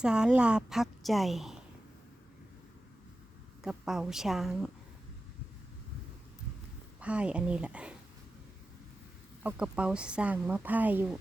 ศาลาพักใจ กระเป๋าช้างพายอันนี้แหละ เอากระเป๋าสร้างมาพายอยู่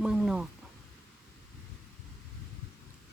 เมืองนอก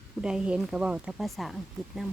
ผู้ใดเห็นก็บอกถ้าภาษาอังกฤษนำ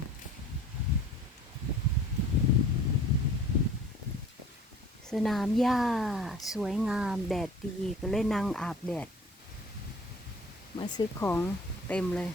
สนามหญ้าสวยงามแดดดีก็เลยนั่งอาบแดด มาซื้อของเต็มเลย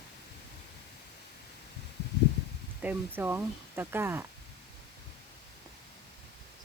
เต็มสองตะกร้า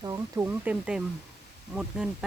สองถุงเต็มเต็มๆหมดเงินไป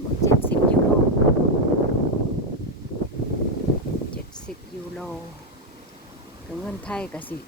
หมดเจ็ดสิบยูโรเจ็ดสิบยูโรถึงเงินไทยก็สิ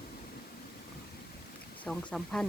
สองสามพัน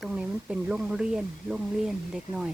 ตรงนี้มันเป็นโรงเรียนโรงเรียนเด็กหน่อย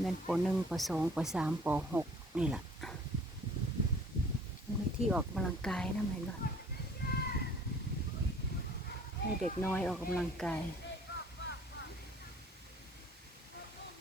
เป็นปหนึ่งปสองปสามปหกนี่แหละมีที่ออกกำลังกายนะเห็นปะให้เด็กน้อยออกกำลังกาย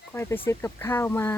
ค่อยไปซื้อกับข้าวมา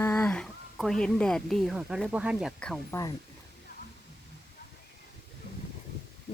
ก็เห็นแดดดีค่ะก็เลยพ่อท่านอยากเข้าบ้าน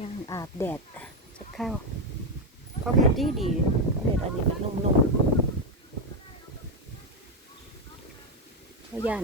ยังอาบแดดจะเข้าวเขาเฮ็ดดีดีเขาเฮ็ดอันนี้เป็นนุ่มๆ เขาย่าน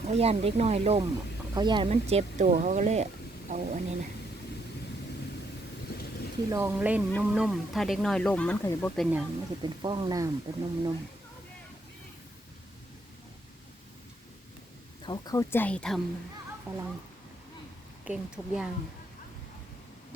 เขาย่านเล็กน้อยล่มเขาย่านมันเจ็บตัวเขาก็เลยเอาอันนี้นะที่ลองเล่นนุ่มๆ ถ้าเด็กน้อยล่มมันก็จะบ่เป็นอย่างมันจะเป็นฟองน้ำเป็นนุ่มๆ เขาเข้าใจทำฝรั่งเก่งทุกอย่าง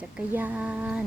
จักรยาน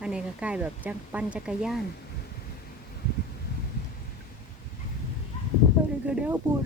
อันนี้ก็ใกล้แบบจังปั่นจักรยานอันนี้ ก็เดี๋ยวปวด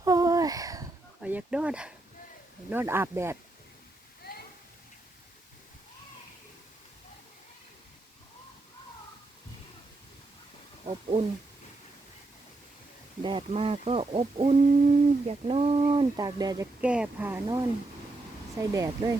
โอ้ยขออยากนอนนอนอาบแดดอบอุ่น แดดมาก็อบอุ่น อยากนอน ตากแดดจะแก้ผ่านอน ใส่แดดเลย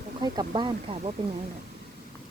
แล้วค่อยกลับบ้านค่ะว่าเป็นยังไง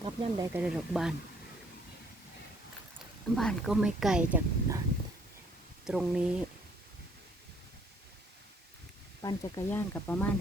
กลับย่ำใดก็ได้ดอกบ้าน บ้านก็ไม่ไกลจากตรงนี้ ปั่นจักรยานกับประมาณ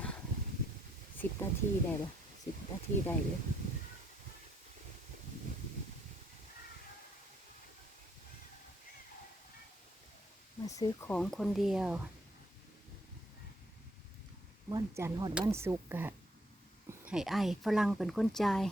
สิบนาทีได้ปะสิบนาทีได้เลยมาซื้อของคนเดียววันจันทร์หอดวันศุกร์กะให้ไอ้ฝรั่งเป็นคนจ่าย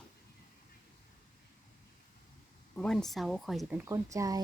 วันเสาร์ข่อยจะเป็นคนจ่าย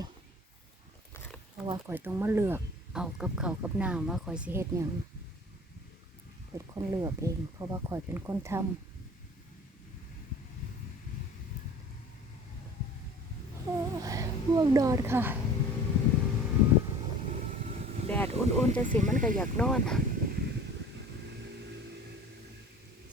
เพราะว่าข่อยต้องมาเลือกเอากับเขาวกับน้ำว่าข่อยสิเฮ็ดหยังเป็นคนเลือกเอง เพราะว่าข่อยเป็นคนทำง่วงนอนค่ะ แดดอุ่นๆจะสิมันก็อยากนอน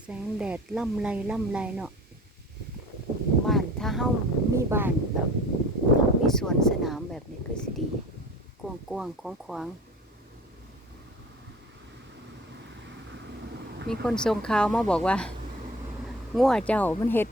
แสงแดดล่ำไรล่ำไรเนาะบ้านถ้าเฮา มีบ้านแบบมีสวนสนามแบบนี้ก็สิดี กว้างกว้างของขวางๆมีคนส่งข่าวมาบอกว่างัวเจ้ามันเห็ด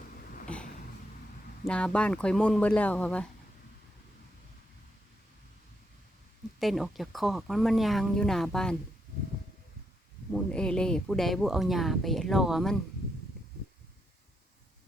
นาบ้านคอยมุนเบิดแล้วค่ะว่าเต้นออกจากคอกมันมันยางอยู่หน้าบ้าน มุนเอเล่ผู้ใดผู้เอาหญ้าไปล่อมัน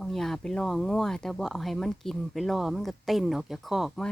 เอาหญ้าไปล่องัวแต่ว่าเอาให้มันกินไปล่อมันก็เต้นออกจากคอกมา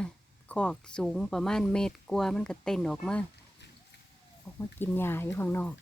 คอกสูงประมาณเมตรกว่ามันก็เต้นออกมาออกมากินหญ้าอยู่ข้างนอก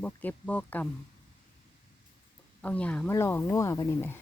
บ่เก็บบ่กำเอาหญ้ามาล่องัวปนี่แหม่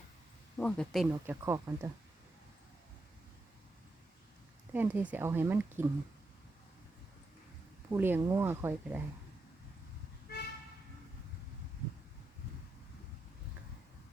งัวก็เต้นออกจากคอกกันตัวแทนที่จะเอาให้มันกิน ผู้เลี้ยงงัวคอยก็ได้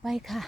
ไปค่ะ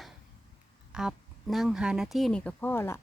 อาบนั่งหาหน้าที่นี่ก็พ่อละ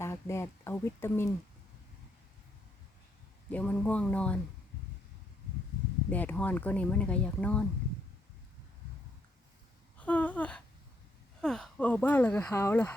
ตากแดดเอาวิตามิน เดี๋ยวมันง่วงนอน แดดฮ้อนก็นี่มันก็อยากนอนออกบ้านแล้วก็หาวละ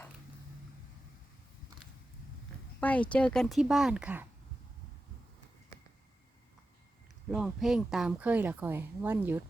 ไปเจอกันที่บ้านค่ะร้องเพลงตามเคยละคอย วันหยุด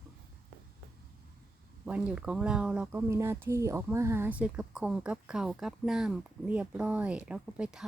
วันหยุดของเราเราก็มีหน้าที่ออกมาหาซื้อกับคงกับเขากับน้ำเรียบร้อยแล้วก็ไปท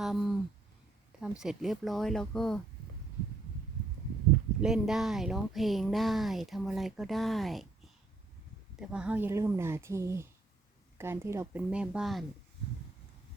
ำทำเสร็จเรียบร้อยแล้วก็ เล่นได้ร้องเพลงได้ทำอะไรก็ได้ แต่ว่าเฮาอย่าลืมหน้าที่การที่เราเป็นแม่บ้าน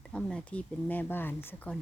ทำหน้าที่เป็นแม่บ้านซะก่อน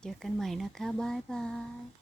เจอกันใหม่นะคะ บ๊ายบาย